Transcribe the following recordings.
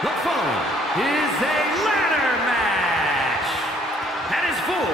The following is a ladder match. That is for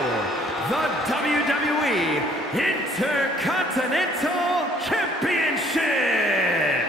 the WWE Intercontinental Championship.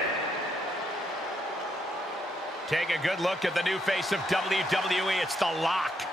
Take a good look at the new face of WWE. It's The Lock.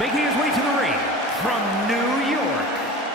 Making his way to the ring from New York,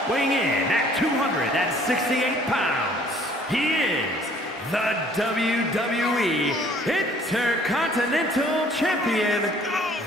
weighing in at 268 pounds, he is the WWE Intercontinental Champion,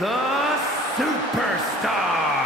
the Superstar.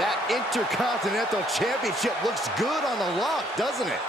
That Intercontinental Championship looks good on the lock, doesn't it?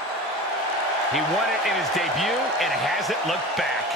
He won it in his debut and hasn't looked back.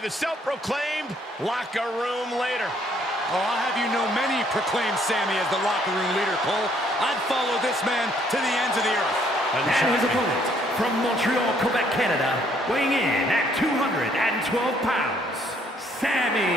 Hey, the self-proclaimed locker room leader. Oh, I'll have you know many proclaim Sami as the locker room leader, Cole. I'd follow this man to the ends of the earth. And his opponent from Montreal, Quebec, Canada, weighing in at 212 pounds, Sami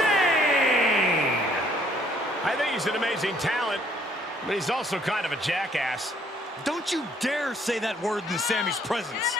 Zayn. I think he's an amazing talent, but he's also kind of a jackass. Don't you dare say that word in Sami's presence.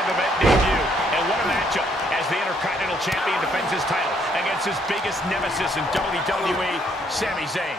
Premium Live Event debut. And what a matchup as the Intercontinental Champion defends his title against his biggest nemesis in WWE, Sami Zayn.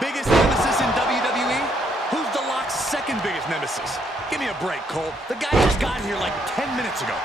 Biggest nemesis in WWE? Who's the Lock's second biggest nemesis? Give me a break, Cole. The guy just got here like 10 minutes ago.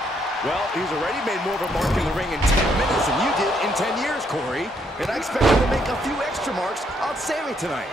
Well, he's already made more of a mark in the ring in 10 minutes than you did in 10 years, Corey. And I expect him to make a few extra marks on Sami tonight.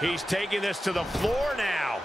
He's taking this to the floor now.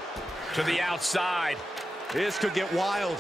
To the outside. This could get wild.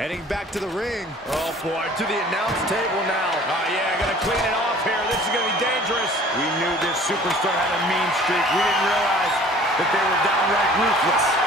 Heading back to the ring. Oh, boy, to the announce table now. Oh, yeah, gonna clean it off here. This is gonna be dangerous. We knew this superstar had a mean streak. We didn't realize that they were downright ruthless.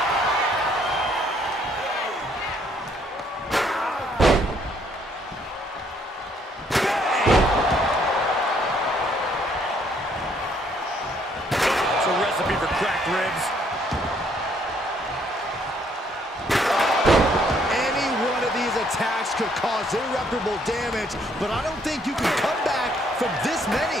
Attacks could cause irreparable damage, but I don't think you can come back from this many.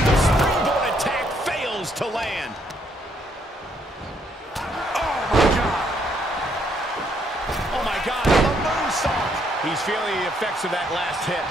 The springboard attack fails to land. Oh, my God. Oh, my God, a moonsault. He's feeling the effects of that last hit.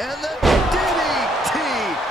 And the DDT.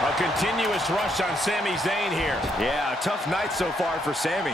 A continuous rush on Sami Zayn here. Yeah, tough night so far for Sami.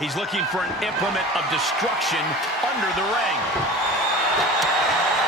He's looking for an implement of destruction under the ring.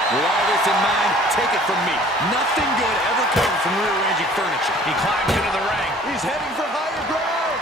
With all this in mind, take it from me. Nothing good ever comes from rearranging furniture. He climbs into the ring. He's heading for higher ground.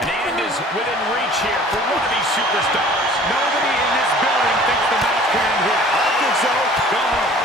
An end is within reach here for one of these superstars. Nobody in this building thinks the match can end here. I think so. Go home.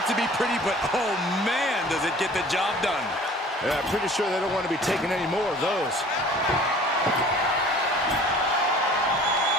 Meant to be pretty, but oh man, does it get the job done. Yeah, pretty sure they don't want to be taking any more of those.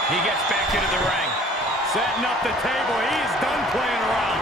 He gets back into the ring. Setting up the table. He's done playing around.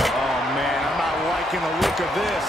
Oh, man, I'm not liking the look of this.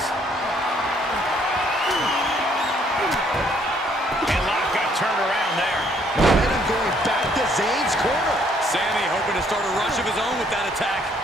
And Lock got turned around there. Momentum going back to Zayn's corner. Sami hoping to start a rush of his own with that attack.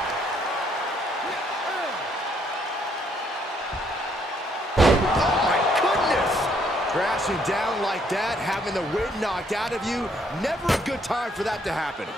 Crashing down like that, having the wind knocked out of you, never a good time for that to happen.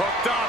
Hooked up.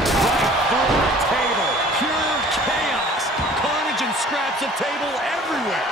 Right through the table. Pure chaos. Carnage and scraps of table everywhere.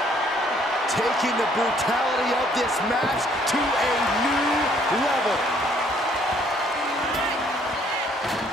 Taking the brutality of this match to a new level.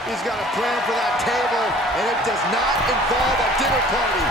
He's got a plan for that table, and it does not involve a dinner party.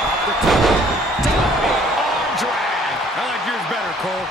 Off the I like yours better, Cole.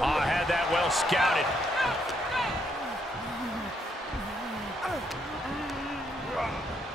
Oh, had that well scouted.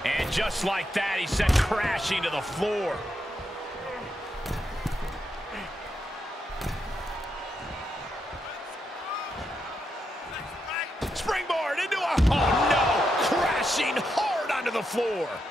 And just like that, he sent crashing to the floor.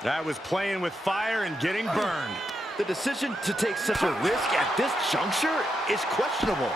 That was playing with fire and getting burned. The decision to take such a risk at this juncture is questionable.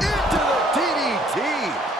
Into the DDT.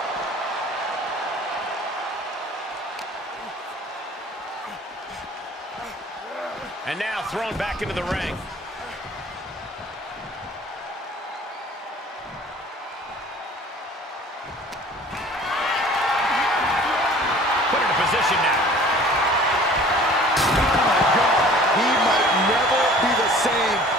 And now thrown back into the ring.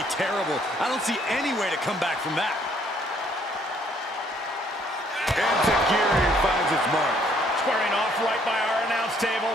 Particularly terrible. I don't see any way to come back from that. And Tajiri finds its mark. Squaring off right by our announce table.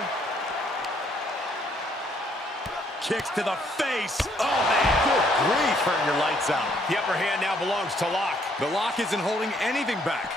Kicks to the face. Oh, man. Good grief. Turn your lights out. The upper hand now belongs to Lock. The lock isn't holding anything back.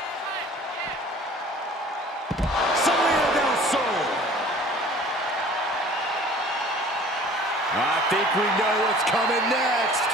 We know what's coming next.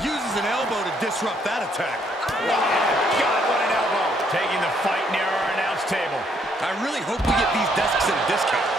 Uses an elbow to disrupt that attack. God, what an elbow. Taking the fight near our announce table. I really hope we get these desks at a discount.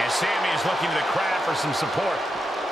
And Sami is looking to the crowd for some support.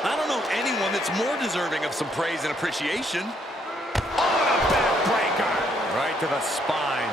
I don't know anyone that's more deserving of some praise and appreciation. Oh, On a backbreaker. Right to the spine.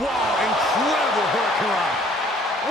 Wow, incredible hurricane.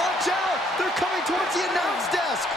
Watch out! They're coming towards the announce desk.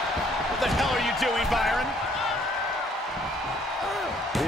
What the hell are you doing, Byron?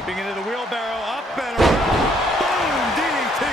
Leaping into the wheelbarrow, up and around. Boom, DDT.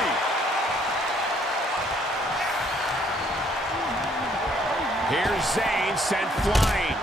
Here's Zayn sent flying.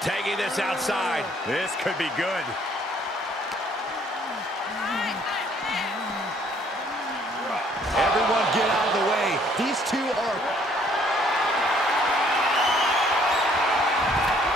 Taking this outside. This could be good. Everyone get out of the way. These two are...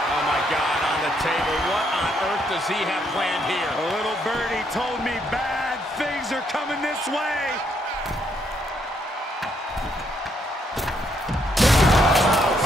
Oh, my God, on the table. What on earth does he have planned here? A little birdie told me bad things are coming this way.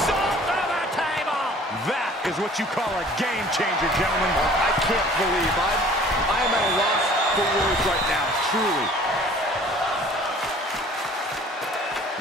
Salt to the table! That is what you call a game changer, gentlemen. I can't believe I'm... I am at a loss for words right now, truly.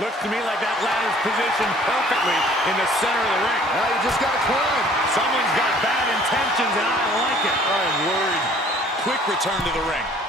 Looks to me like that ladder's positioned perfectly in the center of the ring. Now you just gotta climb. Someone's got bad intentions, and I don't like it. I'm worried. Quick return to the ring.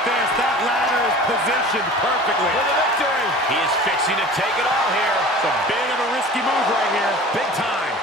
At this. That ladder is positioned perfectly. For the victory. He is fixing to take it all here. It's a bit of a risky move right here. Big time.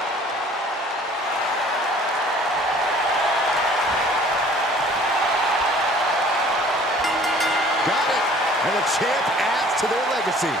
Got it. And the champ adds to their legacy.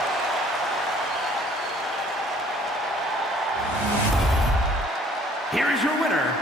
Here is your winner,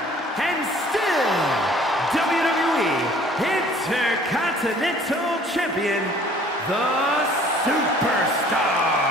Intercontinental Champion, the Superstar.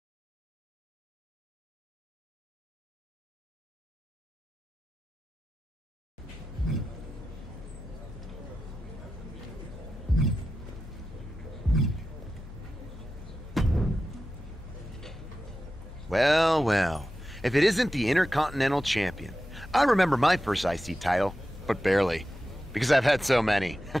Well, well. If it isn't the Intercontinental Champion. I remember my first IC title, but barely. Because I've had so many.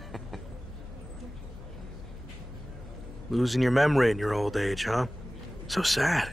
Losing your memory in your old age, huh? So sad.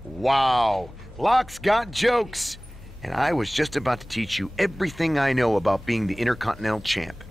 wow. Lock's got jokes. And I was just about to teach you everything I know about being the Intercontinental Champ.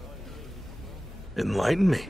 Enlighten me.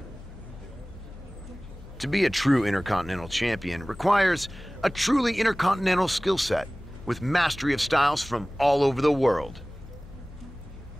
To be a true Intercontinental Champion requires a truly intercontinental skill set with mastery of styles from all over the world.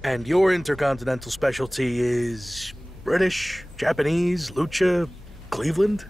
And your intercontinental specialty is British, Japanese, Lucha, Cleveland?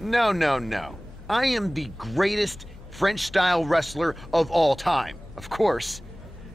No, no, no. I am the greatest French style wrestler of all time, of course.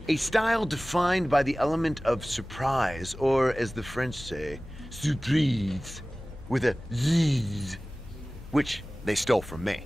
A style defined by the element of surprise, or as the French say, surprise with a Z, which they stole from me.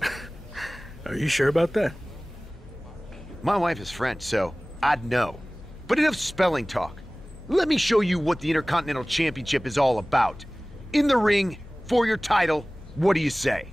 Are you sure about that? My wife is French, so I'd know. But enough spelling talk. Let me show you what the Intercontinental Championship is all about. In the ring, for your title, what do you say?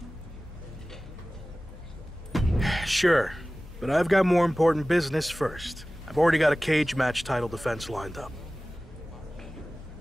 Sure, but I've got more important business first. I've already got a cage match title defense lined up.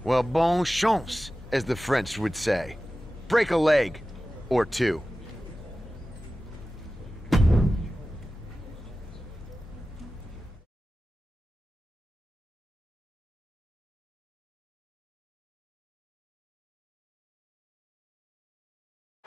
Well, bon chance, as the French would say. Break a leg, or two.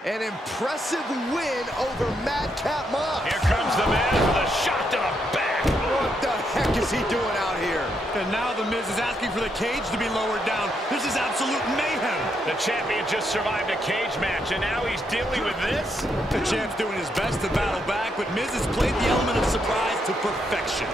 An impressive win over Madcap Moss. Here comes the Miz with a shot to the back. What the heck is he doing out here? And now The Miz is asking for the cage to be lowered down. This is absolute mayhem. The champion just survived a cage match, and now he's dealing with this? The champ's doing his best to battle back, but Miz has played the element of surprise to perfection.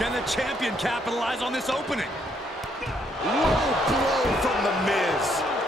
Can the champion capitalize on this opening? Low blow from The Miz.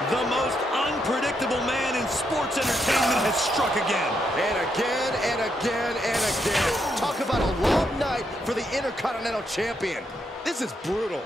The most unpredictable man in sports entertainment has struck again. And again, and again, and again. Talk about a long night for the Intercontinental Champion. This is brutal.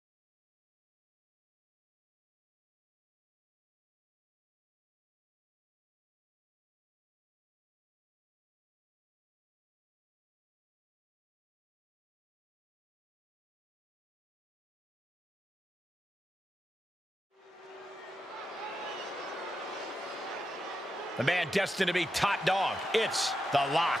The man destined to be top dog. It's The Lock.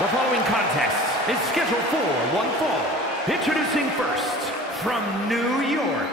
The following contest is scheduled for one fall. Introducing first, from New York,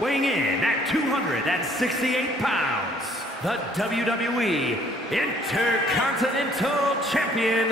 weighing in at 268 pounds, the WWE Intercontinental Champion,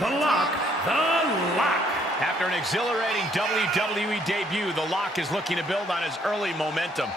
The Lock, The Lock. After an exhilarating WWE debut, The Lock is looking to build on his early momentum.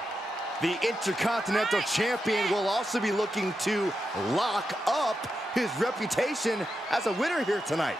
The Intercontinental Champion will also be looking to lock up his reputation as a winner here tonight.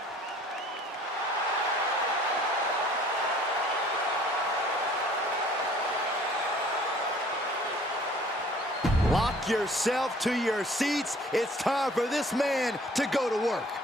Lock yourself to your seats. It's time for this man to go to work.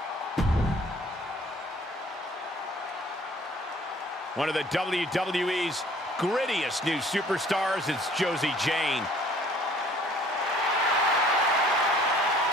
One of the WWE's grittiest new superstars is Josie Jane.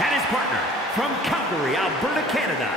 And his partner, from Calgary, Alberta, Canada,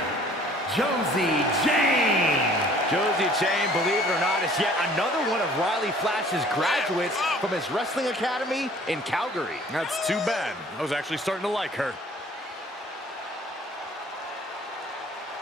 Josie Jane. Josie Jane, believe it or not, is yet another one of Riley Flash's graduates from his wrestling academy in Calgary. That's too bad. I was actually starting to like her.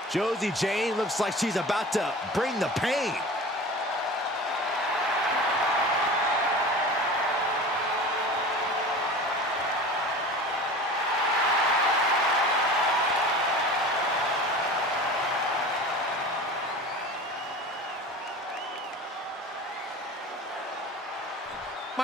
Josie Jane looks like she's about to bring the pain.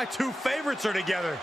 My two favorites are together.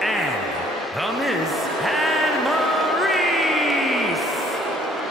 And The Miz and Maryse.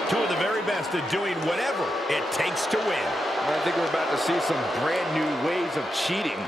Two of the very best at doing whatever it takes to win. I think we're about to see some brand new ways of cheating.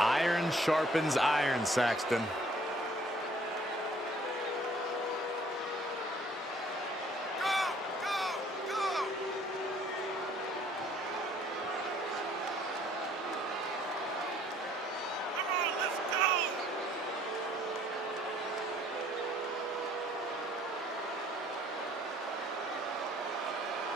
Iron sharpens iron, Saxton.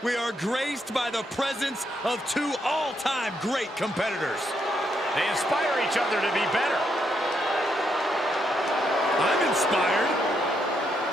We are graced by the presence of two all-time great competitors. They inspire each other to be better. I'm inspired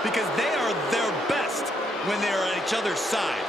because they are their best when they are at each other's side.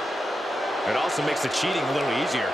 It also makes the cheating a little easier.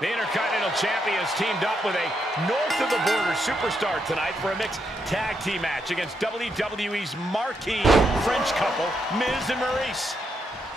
The Intercontinental Champions teamed up with a north-of-the-border superstar tonight for a mixed tag team match against WWE's marquee French couple, Miz and Maryse.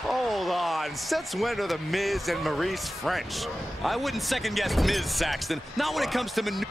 Hold on. Since when are the Miz and Maryse French? I wouldn't second-guess Miz Saxton, not when it comes to manu-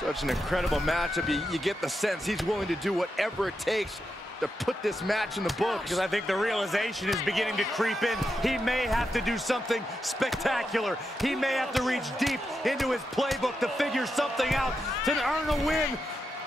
Such an incredible matchup. You, you get the sense he's willing to do whatever it takes to put this match in the books. Because I think the realization is beginning to creep in. He may have to do something spectacular. He may have to reach deep into his playbook to figure something out to earn a win.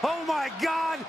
Oh my God!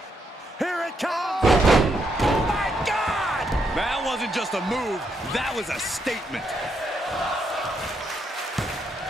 Here it comes! Oh my God! That wasn't just a move, that was a statement.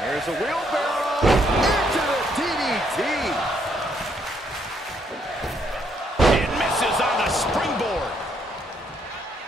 There's a wheelbarrow into the DDT.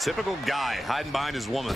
Typical guy hiding behind his woman.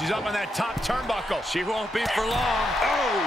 She's up on that top turnbuckle. She won't be for long. Oh!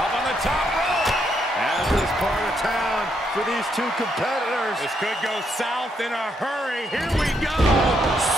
Up on the top rope. As is part of town for these two competitors. This could go south in a hurry. Here we go.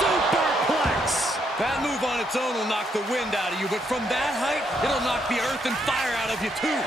Superplex. That move on its own will knock the wind out of you, but from that height, it'll knock the earth and fire out of you, too.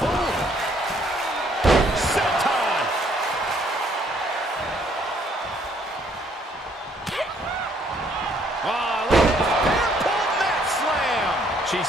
Senton.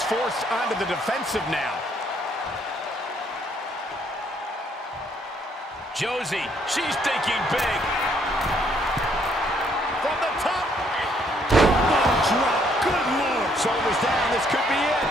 Forced onto the defensive now. Josie, she's thinking big. From the top. Drop. Good lord. Shoulders down. This could be it.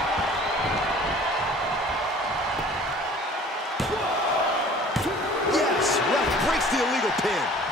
Yes, ref breaks the illegal pin.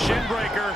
Shinbreaker.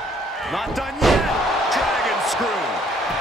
Not done yet. Dragon screw.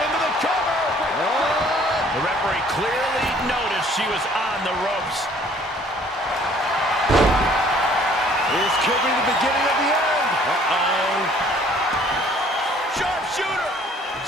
Into the cover. Oh. The referee clearly noticed she was on the ropes. This could be the beginning of the end. Uh-oh. Sharpshooter.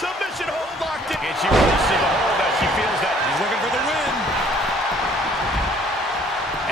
Submission hold locked in. And she releases the hold as she feels that. She's looking for the win.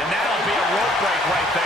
And that'll be a rope break right there.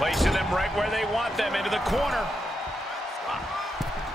Placing them right where they want them, into the corner.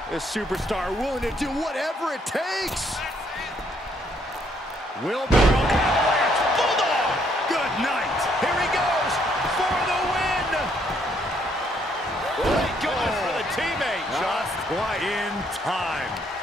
This superstar willing to do whatever it takes. Wheelbarrow Avalanche Bulldog. Good night. Here he goes for the win. Great going for the oh. teammate. Just quite in time.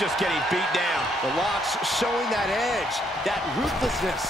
Just getting beat down. The locks showing that edge, that ruthlessness.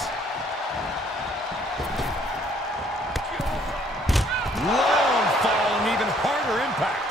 Long fall and even harder impact.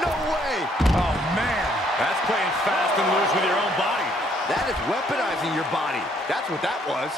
No way. Oh, man. That's playing fast and loose with your own body. That is weaponizing your body. That's what that was.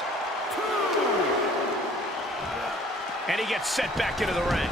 And he gets set back into the ring.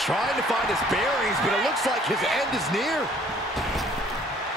Trying to find his bearings, but it looks like his end is near.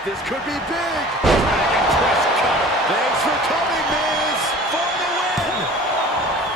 This could be big. Thanks for coming, Miz. For the win.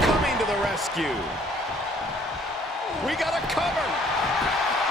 Coming to the rescue. We got a cover.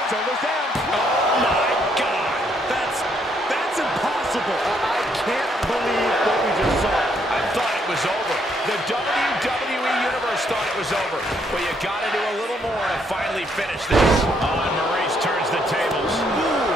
Shoulders down. Oh, my God. That's, that's impossible. I can't believe what we just saw. I thought it was over. The WWE Universe thought it was over. But you got to do a little more to finally finish this. Oh, and Maryse turns the tables. Maryse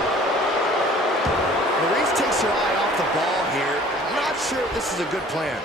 sure this is a good plan.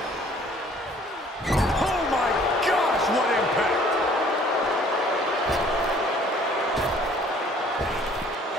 Oh, my gosh, what impact.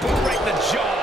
Boot right in the jaw.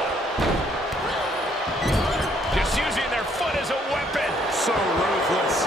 Just using their foot as a weapon. So ruthless.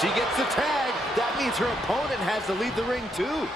She gets the tag. That means her opponent has to leave the ring, too.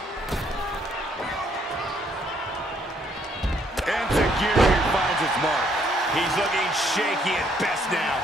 Mark. He's looking shaky at best now.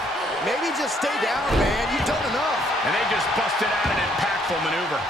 Maybe just stay down, man. You've done enough. And they just busted out an impactful maneuver.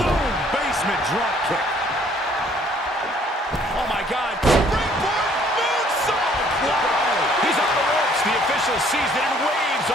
Boom, basement drop kick. Oh my God. Springboard moonsault. Wow. He's on the ropes. The official sees it and waves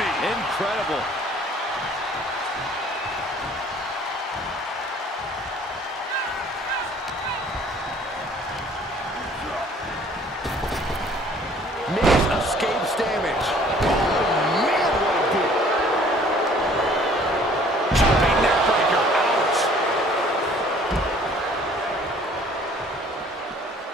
Incredible.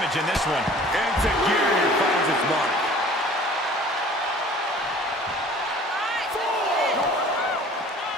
Damage in this one. And Tajiri finds its mark.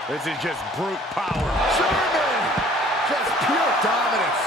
This is just brute power. German! Just pure dominance.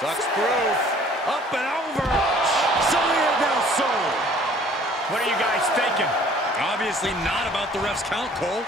Sucks through. Up and over. Sonia Del Sol. What are you guys thinking? Obviously not about the ref's count, Cole.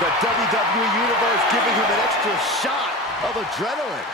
The WWE Universe giving him an extra shot of adrenaline.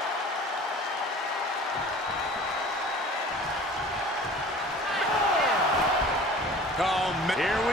Oh, man. Here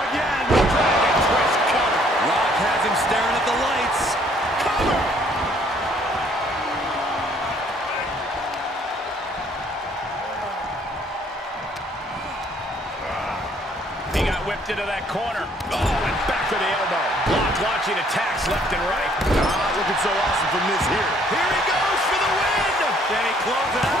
launching attacks left and right. Not looking so awesome from Miz here. Here he goes for the win! And he closes it out.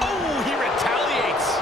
Oh, he retaliates.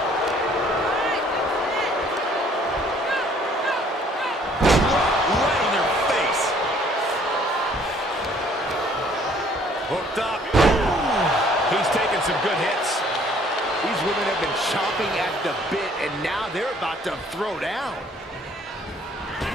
Right in their face. Hooked up. He's taking some good hits. These women have been chomping at the bit, and now they're about to throw down.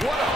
What a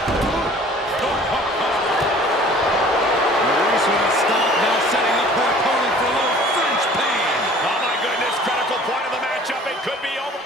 Maryse with a stop, now setting up her opponent for a little French pain. Oh, my goodness. Critical point of the matchup. It could be over.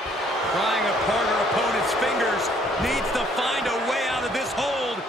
Prying apart her opponent's fingers, needs to find a way out of this hold.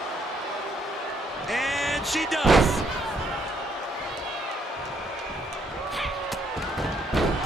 And she does.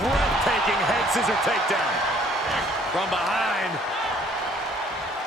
Breathtaking head scissor takedown. From behind.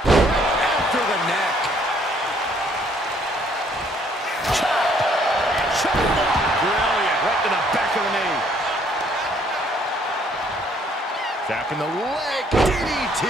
After the neck. Brilliant. Right to the back of the knee. Tapping the leg. DDT.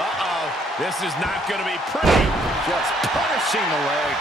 Uh-oh. This is not going to be pretty. Just punishing the leg.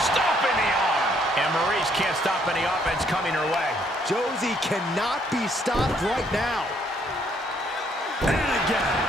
Stomping the arm. And Maryse can't stop any offense coming her way. Josie cannot be stopped right now. And again.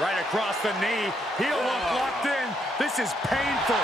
Right across the knee. Heel hook locked in. This is painful.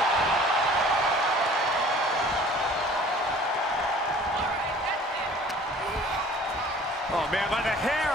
Oh, man, by the hair.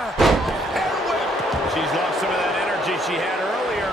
Hair whip. She's lost some of that energy she had earlier.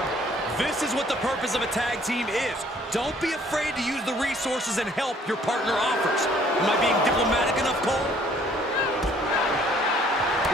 This is what the purpose of a tag team is. Don't be afraid to use the resources and help your partner offers. Am I being diplomatic enough, Cole?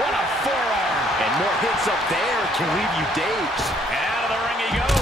What a forearm. And more hits up there can leave you dazed. And out of the ring he goes.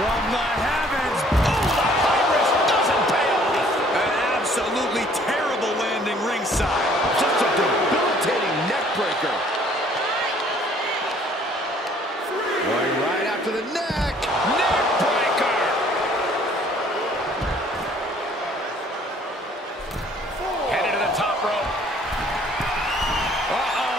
From the heavens.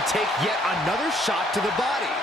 Him take yet another shot to the body.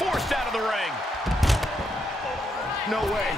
Forced out of the ring. No way.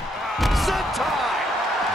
Senton.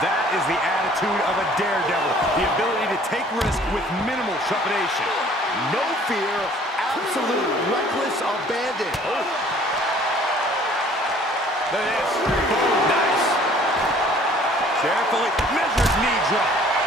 That is the attitude of a daredevil. The ability to take risk with minimal trepidation. No fear. Absolute reckless abandon. Look at this. Boom, nice. Carefully measures knee drop.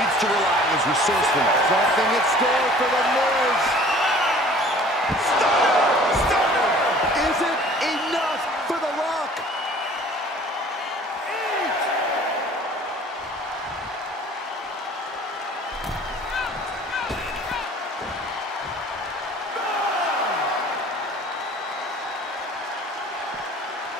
Needs to rely on his resourcefulness. Something in store for the Miz.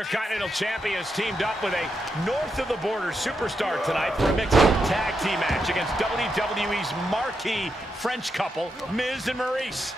Intercontinental Champion has teamed up with a north-of-the-border superstar tonight for a mixed tag team match against WWE's marquee French couple, Miz and Maryse.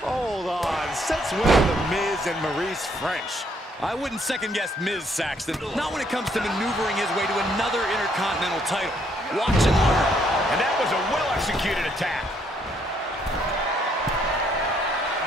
Hold on. Since when are the Miz and Maryse French? I wouldn't second guess Miz Saxton. Not when it comes to maneuvering his way to another Intercontinental title. Watch and learn. And that was a well-executed attack.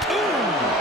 Ooh,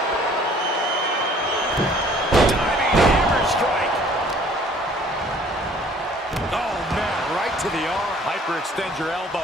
Oh, man, right to the arm. Hyperextend your elbow.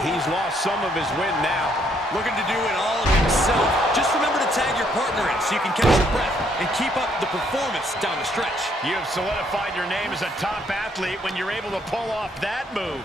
He's lost some of his wind now. Looking to do it all himself. Just remember to tag your partner in so you can catch your breath and keep up the performance down the stretch. You have solidified your name as a top athlete when you're able to pull off that move.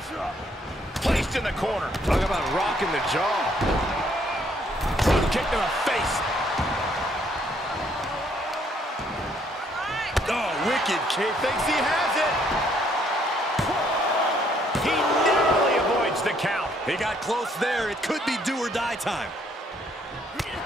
Placed in the corner. Talk about rocking the jaw. Kick to the face. Oh, wicked kick. Thinks he has it. The count. He got close there. It could be do or die time.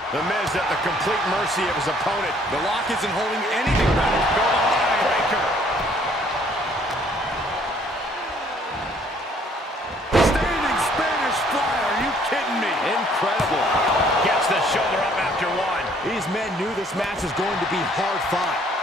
The Miz at the complete mercy of his opponent. The lock isn't holding anything back. Go the line breaker. Standing Spanish fly. Are you kidding me? Incredible. Gets the shoulder up after one. These men knew this match was going to be hard fought.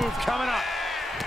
Move coming up.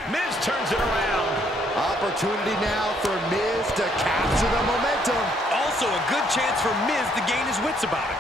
Miz turns it around. Opportunity now for Miz to capture the momentum. Also a good chance for Miz to gain his wits about it.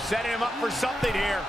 Setting him up for something here.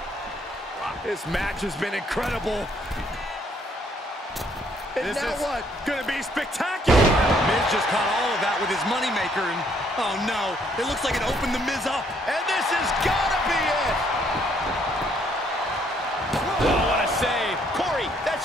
This match has been incredible. And This now is what? gonna be spectacular. Miz just caught all of that with his moneymaker, and oh no, it looks like it opened the Miz up. And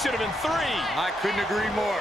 should have been three. I couldn't agree more.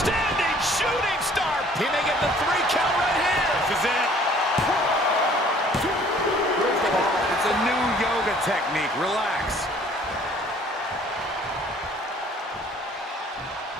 Standing shooting star. He may get the three count right here. This is it. It's a new yoga technique. Relax.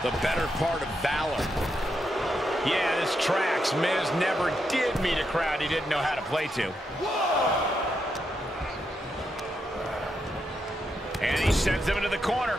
The better part of valor. Yeah, this tracks. Miz never did meet a crowd he didn't know how to play to. And he sends him into the corner.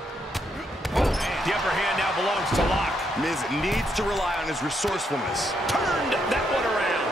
The upper hand now belongs to Lock. Miz needs to rely on his resourcefulness. Turned that one around.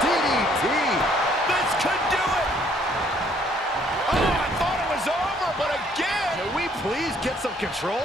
DDT. This could do it. Oh, I thought it was over, but again. Can we please get some control?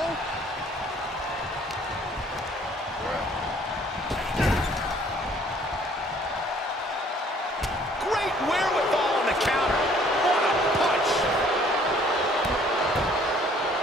Great wherewithal on the counter. What a punch.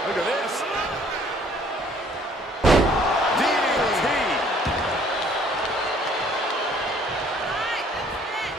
Look at this.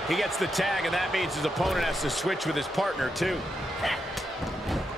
He gets the tag, and that means his opponent has to switch with his partner, too.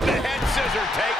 The head scissor takedown.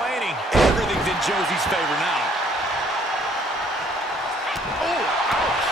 Hopes are waning. Everything's in Josie's favor now. Oh, ouch.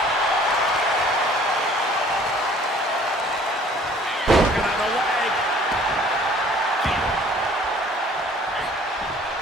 Working on the leg.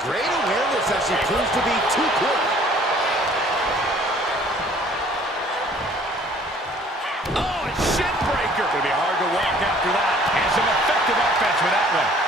Great awareness as she proves to be too quick. Oh, a shin breaker. Gonna be hard to walk after that. And some effective offense with that one.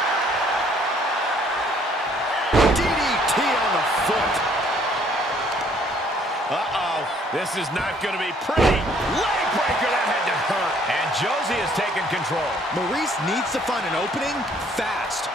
This is not going to be pretty. Leg breaker. That had to hurt. And Josie has taken control. Maryse needs to find an opening fast.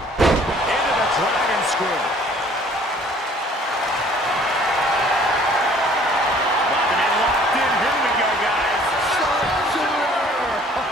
Into the dragon screw. Locked in, locked in. Here we go, guys.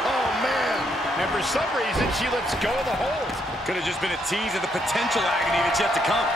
Oh, man. And for some reason, she lets go of the hold. Could have just been a tease of the potential agony that's yet to come.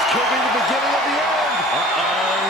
This could be the beginning of the end. Uh-oh.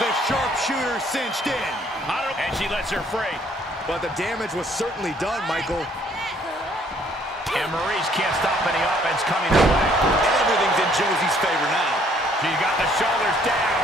The sharpshooter cinched in. And she lets her free. But the damage was certainly done, Michael. And Maryse can't stop any offense coming her way. Everything's in Josie's favor now. She's got the shoulders down.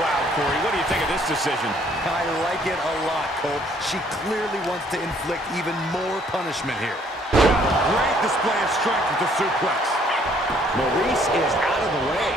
Wow, Corey, what do you think of this decision? I like it a lot, Cole. She clearly wants to inflict even more punishment here. Great display of strength with the suplex. Maryse is out of the way.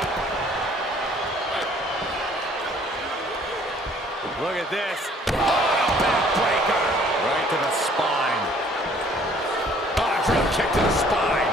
Look at this. Oh, backbreaker. Right to the spine. Oh, drop kick to the spine.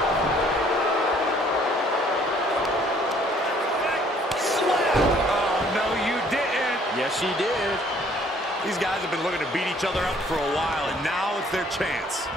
Slap. Oh, no, you didn't. Yes, she did. These guys have been looking to beat each other up for a while, and now it's their chance.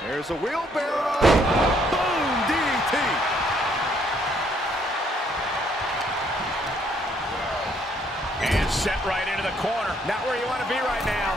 There's a wheelbarrow. Boom, DDT. And set right into the corner. Not where you want to be right now.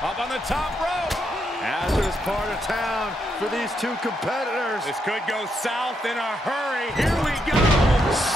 Up on the top rope. Hazardous part of town for these two competitors. This could go south in a hurry. Here we go.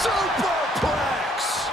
Superplex.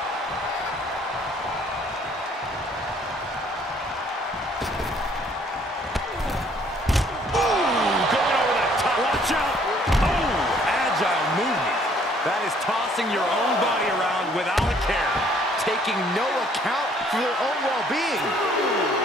Going over the top. Watch out. Oh, agile movement. That is tossing your own body around without a care. Taking no account for their own well-being.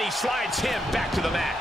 And he slides him back to the mat.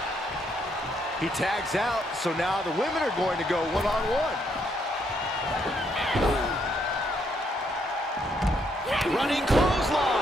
He tags out, so now the women are going to go one-on-one. Running clothesline.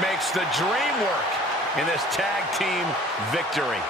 Makes the dream work in this tag team victory.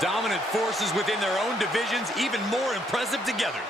Dominant forces within their own divisions, even more impressive together.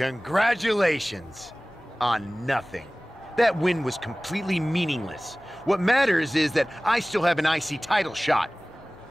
Congratulations on nothing. That win was completely meaningless. What matters is that I still have an IC title shot.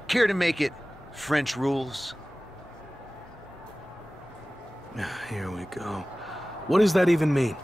Care to make it French rules? Here we go. What does that even mean?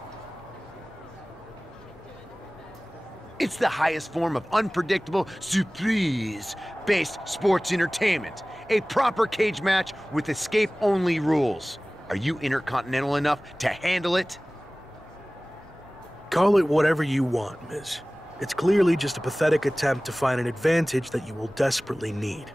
It's the highest form of unpredictable surprise based sports entertainment. A proper cage match with escape only rules. Are you intercontinental enough to handle it? Call it whatever you want, Miz. It's clearly just a pathetic attempt to find an advantage that you will desperately need.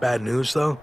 Bad news, though?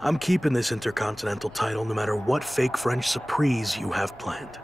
I'm keeping this Intercontinental title no matter what fake French surprise you have planned.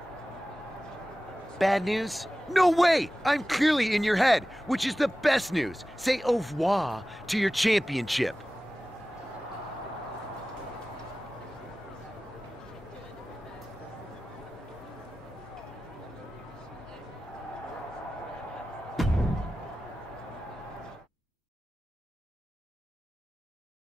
Bad news? No way! I'm clearly in your head, which is the best news. Say au revoir to your championship.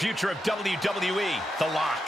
Future of WWE, The Lock.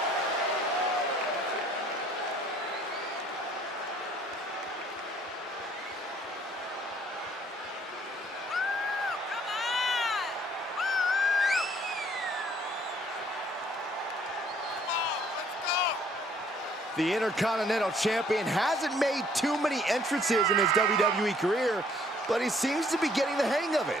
The Intercontinental Champion hasn't made too many entrances in his WWE career, but he seems to be getting the hang of it.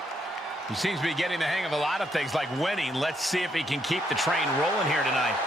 He seems to be getting the hang of a lot of things like winning. Let's see if he can keep the train rolling here tonight.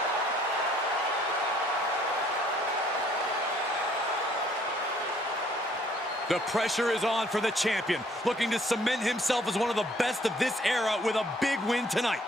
The pressure is on for the champion, looking to cement himself as one of the best of this era with a big win tonight.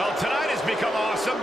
Well, tonight has become awesome.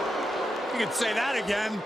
You could say that again.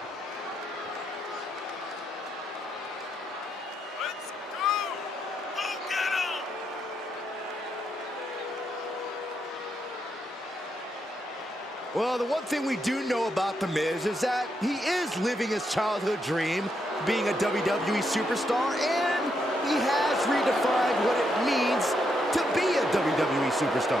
Well, the one thing we do know about The Miz is that he is living his childhood dream, being a WWE superstar, and he has redefined what it means to be a WWE superstar.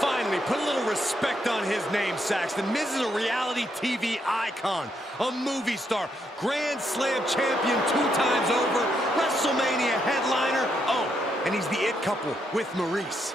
Finally, put a little respect on his name, Saxton. Miz is a reality TV icon, a movie star, Grand Slam champion two times over, WrestleMania headliner. Oh, and he's the it couple with Maryse.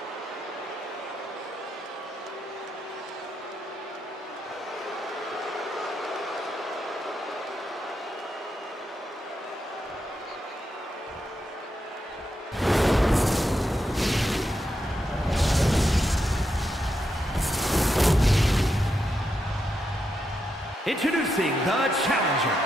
Introducing the challenger.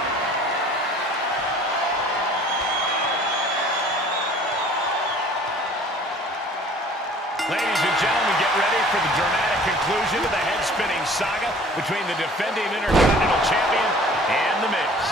Ladies and gentlemen, get ready for the dramatic conclusion to the head-spinning saga between the defending Intercontinental Champion and The Miz.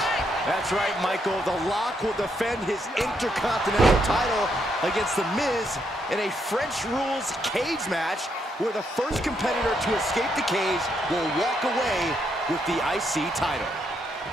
That's right, Michael. The Lock will defend his Intercontinental title against The Miz in a French rules cage match where the first competitor to escape the cage will walk away with the IC title.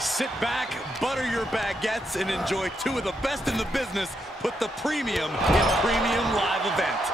Sit back, butter your baguettes, and enjoy two of the best in the business. Put the premium in premium live event.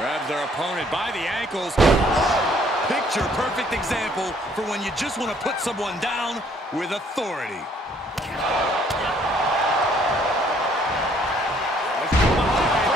Grabs their opponent by the ankles. Oh! Picture perfect example for when you just want to put someone down with authority.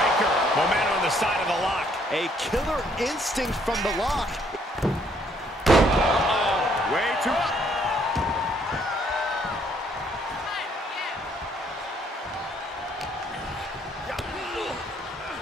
Breaker. Momentum on the side of the lock. A killer instinct from the Lock.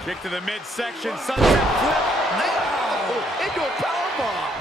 Kick to the midsection, sunset flip. Oh, into a powerbomb.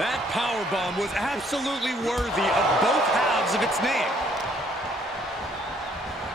That power bomb was absolutely worthy of both halves of its name.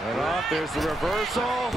And off, there's the reversal.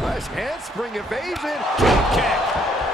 Nice handspring evasion. Kick.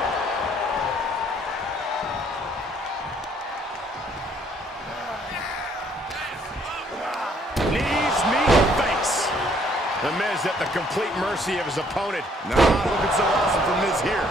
The Miz at the complete mercy of his opponent. Not looking so awesome for Miz here.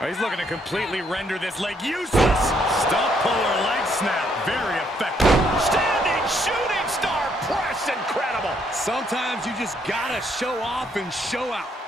Oh, he's looking to completely render this leg useless. Stump puller leg snap. Very effective. Standing shooting star press. Incredible. Sometimes you just gotta show off and show out.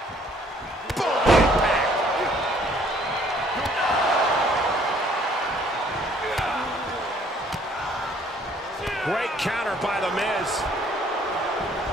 Counter by The Miz.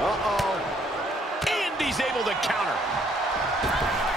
Uh-oh. And he's able to counter.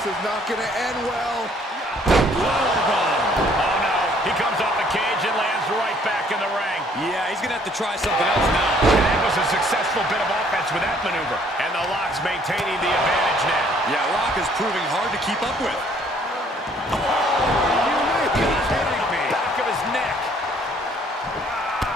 This is not going to end well. Oh, no. He comes off the cage and lands right back in the ring. Yeah, he's going to have to try something else now. And that was a successful bit of offense with that maneuver. And the Lock's maintaining the advantage now. Yeah, Lock is proving hard to keep up with. Oh, you may be kidding me. Back of his neck.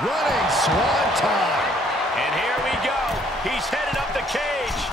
Running swanton. And here we go. He's headed up the cage.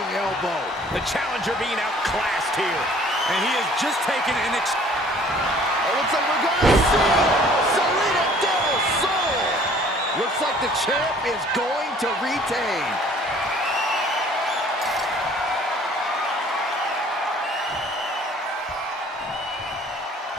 Elbow. The challenger being outclassed here. And he has just taken an ex... It looks like we're going to see Serena Del Sol. Looks like the champ is going to retain.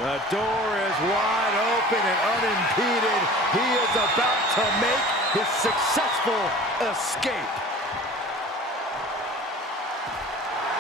The door is wide open and unimpeded. He is about to make his successful escape.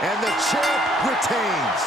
And the champ retains.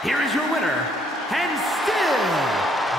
Here is your winner, and still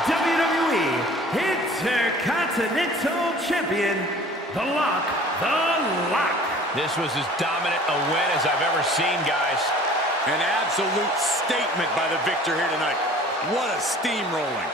WWE Intercontinental Champion, The Lock, The Lock. This was as dominant a win as I've ever seen, guys. An absolute statement by the victor here tonight. What a steamrolling.